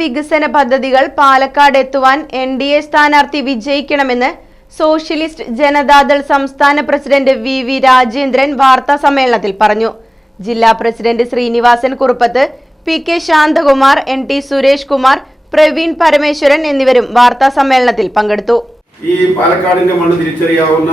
വികസന പദ്ധതികൾ പാലക്കാട് എത്തുവാൻ എൻ ഡി എ സ്ഥാനാർത്ഥി വിജയിക്കണമെന്ന് സോഷ്യലിസ്റ്റ് ജനതാദൾ സംസ്ഥാന പ്രസിഡന്റ് വി വി രാജേന്ദ്രൻ വാർത്താ സമ്മേളനത്തിൽ പറഞ്ഞു. ജില്ലാ president Sreenivasan Kuruppath P K Santhakumar N T Suresh Kumar Praveen Parameswaran എന്നിവരും വാർത്താ സമ്മേളനത്തിൽ പങ്കെടുത്തു. ഈ പാലക്കാടിന്റെ മണ്ണ് തിരിച്ചറിയാവുന്ന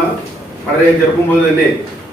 വളരെ ചെറുപ്പം മുതൽ തന്നെ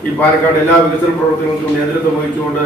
ഈ പാലക്കാട് എല്ലാ വികസന പ്രവർത്തനങ്ങൾക്കും നേതൃത്വം വഹിച്ചുകൊണ്ട്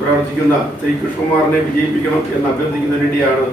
പ്രവർത്തിക്കുന്ന ശ്രീ കൃഷ്ണകുമാറിനെ വിജയിപ്പിക്കണം എന്ന് അഭ്യർത്ഥിക്കുന്നതിന് വേണ്ടിയാണ്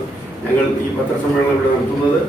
ഞങ്ങൾ ഈ പത്രസമ്മേളനം ഇവിടെ നടത്തുന്നത്.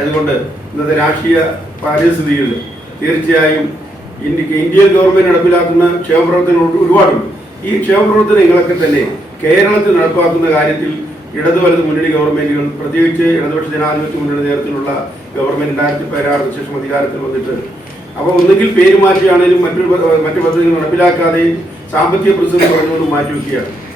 അതുകൊണ്ട് ഇന്നത്തെ രാഷ്ട്രീയ പാരിസ്ഥിതിയിൽ തീർച്ചയായും ഇന്ത്യ ഇന്ത്യൻ ഗവൺമെന്റ് നടപ്പിലാക്കുന്ന ക്ഷേമപ്രവർത്തനങ്ങൾ ഒരു- ഒരുപാടുണ്ട്. ഈ ക്ഷേമപ്രവർത്തനങ്ങളൊക്കെ തന്നെ കേരളത്തിൽ നടപ്പാക്കുന്ന കാര്യത്തിൽ ഇടതു വലത് മുന്നണി ഗവൺമെന്റുകൾ പ്രത്യേകിച്ച് ഇടതുപക്ഷ ജനാധിപത്യ മുന്നണി നേതൃത്വത്തിലുള്ള ഗവൺമെന്റ് രണ്ടായിരത്തി പതിനാറിന് ശേഷം അധികാരത്തിൽ വന്നിട്ട്. അപ്പോൾ ഒന്നുകിൽ പേര് മാറ്റിയാണെങ്കിലും മറ്റൊരു മറ്റു പദ്ധതികൾ നടപ്പിലാക്കാതെ സാമ്പത്തിക പ്രതിസന്ധി പറഞ്ഞുകൊണ്ട് മാറ്റിവെക്കുകയാണ്.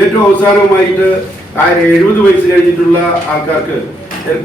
ഏറ്റവും അവസാനമായിട്ട് എഴുപത് വയസ്സ് കഴിഞ്ഞിട്ടുള്ള ആൾക്കാർക്ക്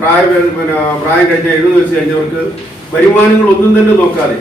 പ്രായ പിന്നെ പ്രായം കഴിഞ്ഞ എഴുപത് വയസ്സ് കഴിഞ്ഞവർക്ക് വരുമാനങ്ങൾ ഒന്നും തന്നെ നോക്കാതെ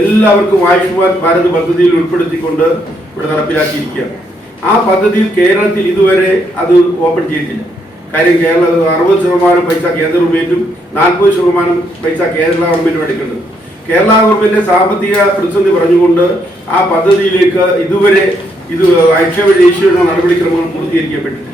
എല്ലാവർക്കും ആയുഷ്മാൻ ഭാരത് പദ്ധതിയിൽ ഉൾപ്പെടുത്തിക്കൊണ്ട് ഇവിടെ നടപ്പിലാക്കിയിരിക്കുകയാണ്. ആ പദ്ധതിയിൽ കേരളത്തിൽ ഇതുവരെ അത് ഓപ്പൺ ചെയ്തിട്ടില്ല. കാര്യം കേരള അറുപത് ശതമാനം പൈസ കേന്ദ്ര ഗവൺമെന്റും നാൽപ്പത് ശതമാനം പൈസ കേരള ഗവൺമെന്റും എടുക്കുന്നത് കേരള ഗവൺമെന്റിന്റെ സാമ്പത്തിക പ്രതിസന്ധി പറഞ്ഞുകൊണ്ട് ആ പദ്ധതിയിലേക്ക് ഇതുവരെ ഇത് അക്ഷേപ രജിസ്ട്രേഷൻ നടപടിക്രമങ്ങൾ പൂർത്തീകരിക്കപ്പെട്ടിട്ടില്ല.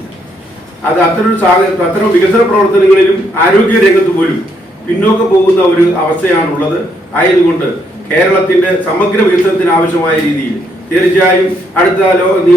അത് അത്തരം സാഹചര്യം അത്തരം വികസന പ്രവർത്തനങ്ങളിലും ആരോഗ്യ രംഗത്ത് പോലും പിന്നോക്കം പോകുന്ന ഒരു അവസ്ഥയാണുള്ളത്. ആയതുകൊണ്ട് കേരളത്തിന്റെ സമഗ്ര വികസനത്തിന് ആവശ്യമായ രീതിയിൽ തീർച്ചയായും അടുത്ത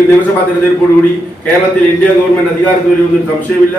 നിയമസഭാ തെരഞ്ഞെടുപ്പോടുകൂടി കേരളത്തിൽ ഇന്ത്യ ഗവൺമെന്റ് അധികാരത്തിൽ വരുമെന്നൊരു സംശയമില്ല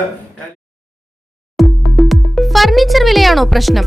ഫർണിച്ചർ വിലയാണോ പ്രശ്നം?